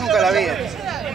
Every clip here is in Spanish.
Nunca la vi.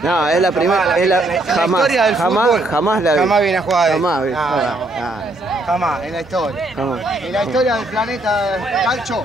No, es la primera, es la, jamás, historia del jamás, fútbol. jamás la vi. Jamás viene a jugar. Jamás, vi- ah, Jamás, en la historia. En la historia del planeta Calcho.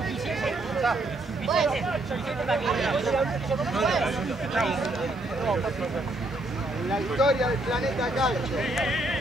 En la historia del planeta Calcho.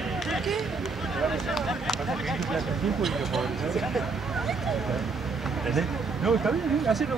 ¿Entendés? No, está bien, bien, hacelo.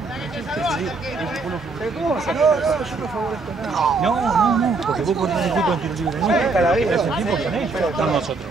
No, no, no, porque vos cortás el tiempo en tiro libre. No, es el tiempo ellos, con nosotros.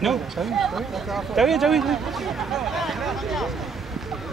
No, está bien, está bien. Está bien, está bien.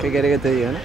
¿Qué querés que te diga, no?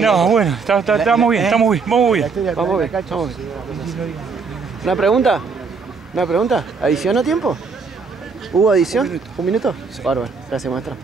No, bueno, está- está- estamos bien, estamos bien, vamos bien. Vamos bien, vamos bien. ¿Una pregunta? ¿Una pregunta? ¿Adicionó tiempo? ¿Hubo adición? ¿Un minuto? Bárbaro. Gracias, maestro.